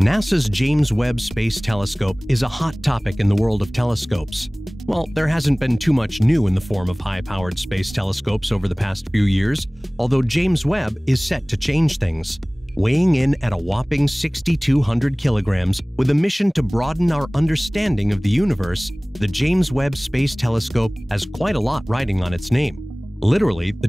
NASA's James Webb Space Telescope is a hot topic in the world of telescopes. Well, there hasn't been too much new in the form of high-powered space telescopes over the past few years, although James Webb is set to change things. Weighing in at a whopping 6,200 kilograms, with a mission to broaden our understanding of the universe, the James Webb Space Telescope has quite a lot riding on its name. Literally, the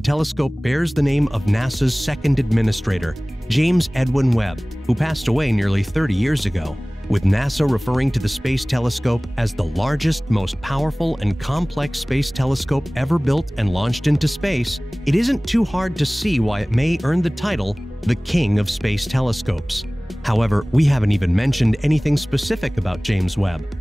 telescope bears the name of NASA's second administrator, James Edwin Webb, who passed away nearly 30 years ago. With NASA referring to the Space Telescope as the largest, most powerful, and complex space telescope ever built and launched into space, it isn't too hard to see why it may earn the title the King of Space Telescopes. However, we haven't even mentioned anything specific about James Webb.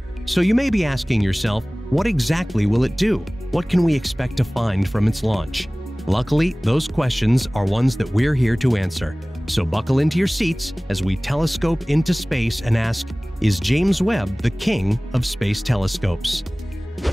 So you may be asking yourself, what exactly will it do? What can we expect to find from its launch? Luckily, those questions are ones that we're here to answer. So buckle into your seats as we telescope into space and ask, is James Webb the king of space telescopes?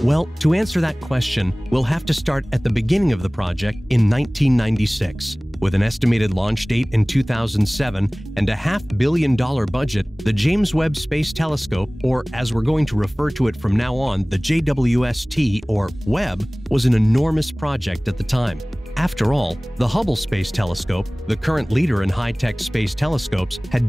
Well, to answer that question, we'll have to start at the beginning of the project in 1996. With an estimated launch date in 2007 and a half billion dollar budget, the James Webb Space Telescope, or as we're going to refer to it from now on, the JWST or Webb, was an enormous project at the time. After all, the Hubble Space Telescope, the current leader in high-tech space telescopes, had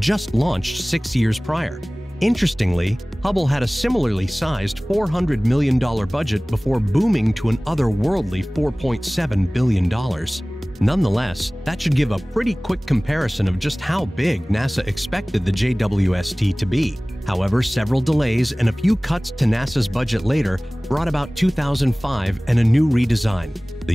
just launched six years prior. Interestingly, Hubble had a similarly sized $400 million budget before booming to an otherworldly $4.7 billion. Nonetheless, that should give a pretty quick comparison of just how big NASA expected the JWST to be. However, several delays and a few cuts to NASA's budget later brought about 2005 and a new redesign. The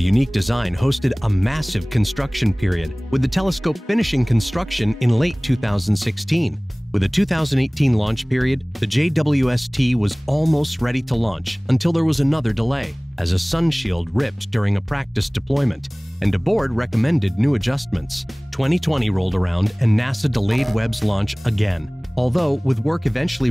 unique design hosted a massive construction period, with the telescope finishing construction in late 2016. With a 2018 launch period, the JWST was almost ready to launch until there was another delay, as a sun shield ripped during a practice deployment, and a board recommended new adjustments. 2020 rolled around and NASA delayed Webb's launch again. Although, with work eventually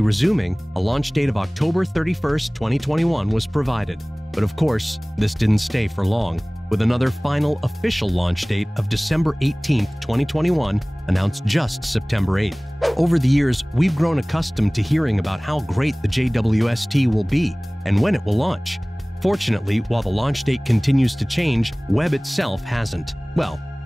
resuming, a launch date of October 31, 2021 was provided. But of course, this didn't stay for long, with another final official launch date of December 18, 2021, announced just September 8. Over the years, we've grown accustomed to hearing about how great the JWST will be and when it will launch. Fortunately, while the launch date continues to change, Webb itself hasn't. Well,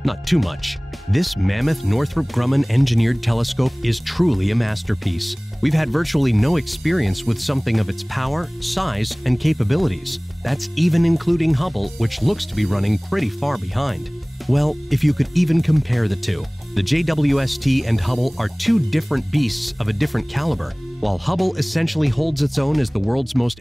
not too much. This mammoth Northrop Grumman engineered telescope is truly a masterpiece. We've had virtually no experience with something of its power, size, and capabilities. That's even including Hubble, which looks to be running pretty far behind. Well, if you could even compare the two, the JWST and Hubble are two different beasts of a different caliber. While Hubble essentially holds its own as the world's most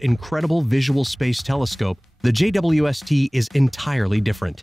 incredible visual space telescope, the JWST is entirely different.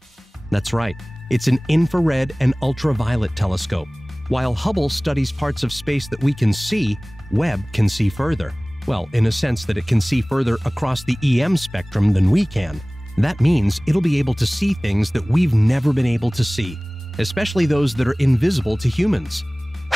That's right, it's an infrared and ultraviolet telescope. While Hubble studies parts of space that we can see, Webb can see further. Well, in a sense that it can see further across the EM spectrum than we can. That means it'll be able to see things that we've never been able to see, especially those that are invisible to humans.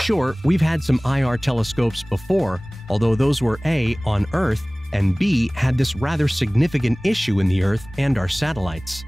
Sure, we've had some IR telescopes before, although those were A, on Earth, and B, had this rather significant issue in the Earth and our satellites.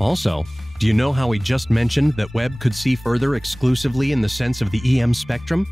Also, do you know how we just mentioned that Webb could see further exclusively in the sense of the EM spectrum?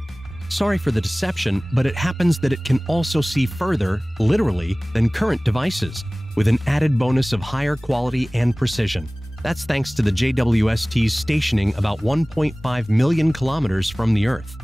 Sorry for the deception, but it happens that it can also see further, literally, than current devices, with an added bonus of higher quality and precision. That's thanks to the JWST's stationing about 1.5 million kilometers from the Earth.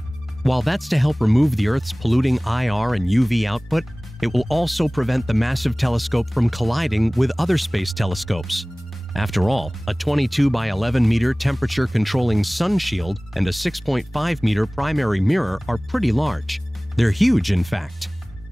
While that's to help remove the Earth's polluting IR and UV output, it will also prevent the massive telescope from colliding with other space telescopes. After all, a 22 by 11 meter temperature controlling sun shield and a 6.5 meter primary mirror are pretty large. They're huge, in fact.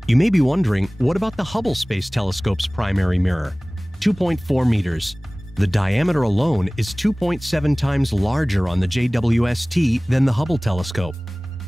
You may be wondering, what about the Hubble Space Telescope's primary mirror? 2.4 meters. The diameter alone is 2.7 times larger on the JWST than the Hubble telescope.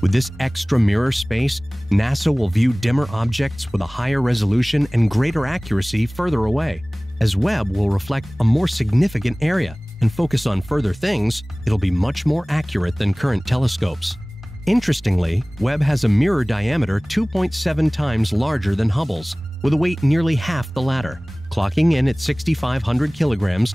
With this extra mirror space, NASA will view dimmer objects with a higher resolution and greater accuracy further away as Webb will reflect a more significant area and focus on further things, it'll be much more accurate than current telescopes. Interestingly, Webb has a mirror diameter 2.7 times larger than Hubble's, with a weight nearly half the latter. Clocking in at 6,500 kilograms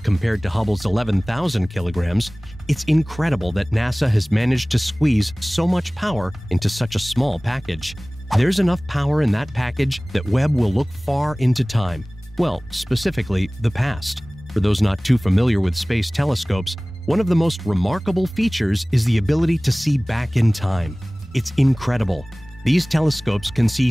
compared to Hubble's 11,000 kilograms, it's incredible that NASA has managed to squeeze so much power into such a small package. There's enough power in that package that Webb will look far into time. Well, specifically, the past. For those not too familiar with space telescopes, one of the most remarkable features is the ability to see back in time. It's incredible. These telescopes can see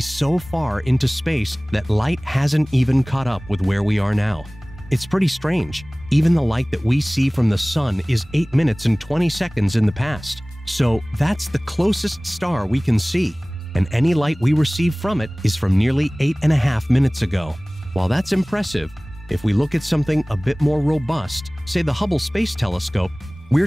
so far into space that light hasn't even caught up with where we are now. It's pretty strange. Even the light that we see from the Sun is 8 minutes and 20 seconds in the past. So that's the closest star we can see, and any light we receive from it is from nearly 8.5 minutes ago. While that's impressive, if we look at something a bit more robust, say the Hubble Space Telescope, we're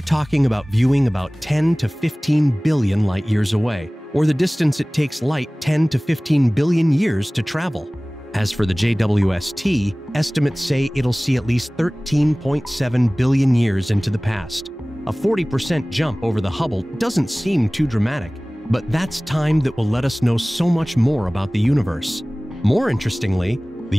talking about viewing about 10 to 15 billion light years away, or the distance it takes light 10 to 15 billion years to travel. As for the JWST, estimates say it'll see at least 13.7 billion years into the past. A 40% jump over the Hubble doesn't seem too dramatic, but that's time that will let us know so much more about the universe. More interestingly, the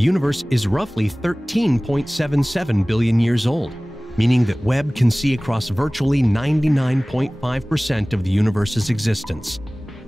universe is roughly 13.77 billion years old, meaning that Webb can see across virtually 99.5% of the universe's existence.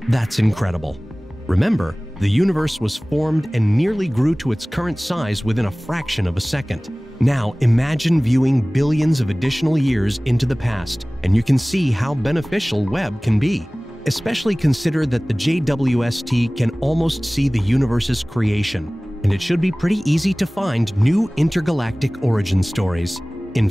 That's incredible. Remember, the universe was formed and nearly grew to its current size within a fraction of a second. Now imagine viewing billions of additional years into the past, and you can see how beneficial Webb can be. Especially consider that the JWST can almost see the universe's creation, and it should be pretty easy to find new intergalactic origin stories. In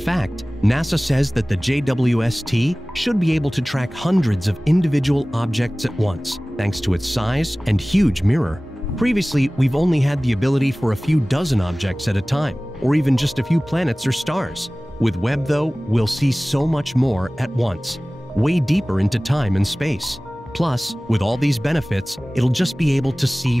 fact, NASA says that the JWST should be able to track hundreds of individual objects at once, thanks to its size and huge mirror. Previously, we've only had the ability for a few dozen objects at a time, or even just a few planets or stars. With Webb, though, we'll see so much more at once, way deeper into time and space. Plus, with all these benefits, it'll just be able to see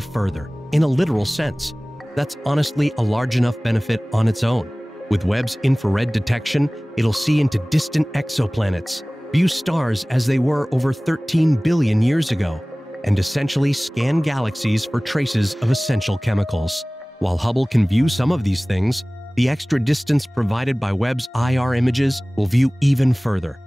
further, in a literal sense, that's honestly a large enough benefit on its own. With Webb's infrared detection, it'll see into distant exoplanets, view stars as they were over 13 billion years ago, and essentially scan galaxies for traces of essential chemicals. While Hubble can view some of these things, the extra distance provided by Webb's IR images will view even further,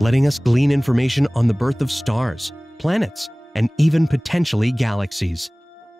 letting us glean information on the birth of stars, planets, and even potentially galaxies.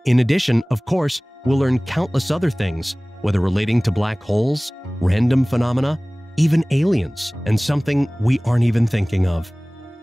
In addition, of course, we'll learn countless other things, whether relating to black holes, random phenomena, even aliens, and something we aren't even thinking of.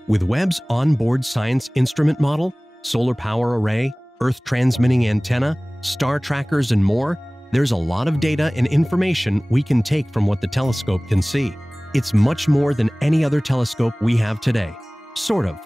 With Webb's onboard science instrument module, solar power array, Earth transmitting antenna, star trackers, and more, there's a lot of data and information we can take from what the telescope can see. It's much more than any other telescope we have today. Sort of.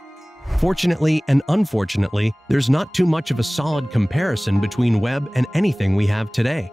Fortunately and unfortunately, there's not too much of a solid comparison between Webb and anything we have today.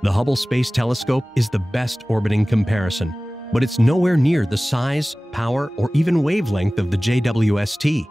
The Hubble Space Telescope is the best orbiting comparison, but it's nowhere near the size, power, or even wavelength of the JWST.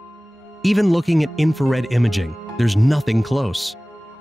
Even looking at infrared imaging, there's nothing close.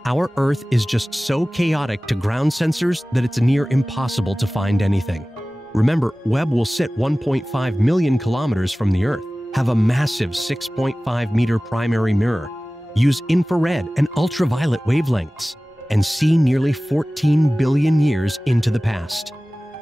Our Earth is just so chaotic to ground sensors that it's near impossible to find anything. Remember, Webb will sit 1.5 million kilometers from the Earth, have a massive 6.5 meter primary mirror, use infrared and ultraviolet wavelengths, and see nearly 14 billion years into the past.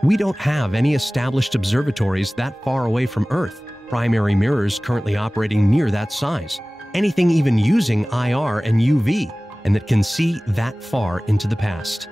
We don't have any established observatories that far away from Earth, primary mirrors currently operating near that size, anything even using IR and UV, and that can see that far into the past.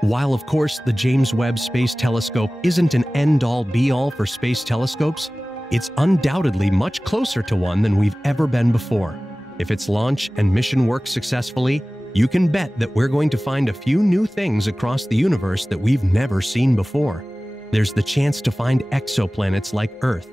While, of course, the James Webb Space Telescope isn't an end-all be-all for space telescopes, it's undoubtedly much closer to one than we've ever been before. If its launch and mission work successfully, you can bet that we're going to find a few new things across the universe that we've never seen before. There's the chance to find exoplanets like Earth,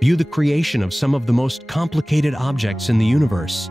view the creation of some of the most complicated objects in the universe,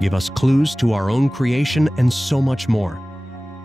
give us clues to our own creation, and so much more.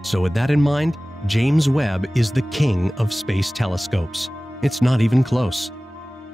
So with that in mind, James Webb is the king of space telescopes. It's not even close.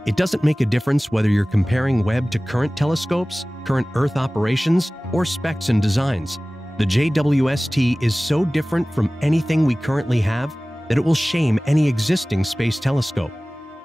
It doesn't make a difference whether you're comparing Webb to current telescopes, current Earth operations, or specs and designs. The JWST is so different from anything we currently have that it will shame any existing space telescope.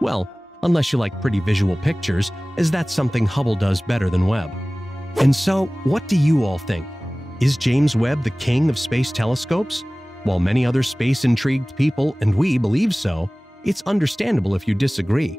Well, unless you like pretty visual pictures, as that's something Hubble does better than Webb. And so, what do you all think? Is James Webb the king of space telescopes? While many other space-intrigued people and we believe so, it's understandable if you disagree.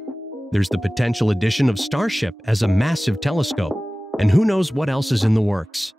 There's the potential addition of Starship as a massive telescope, and who knows what else is in the works.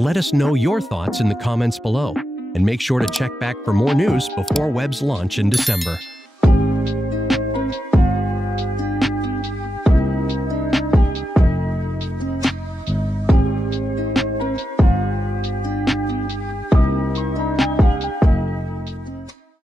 Let us know your thoughts in the comments below, and make sure to check back for more news before Webb's launch in December.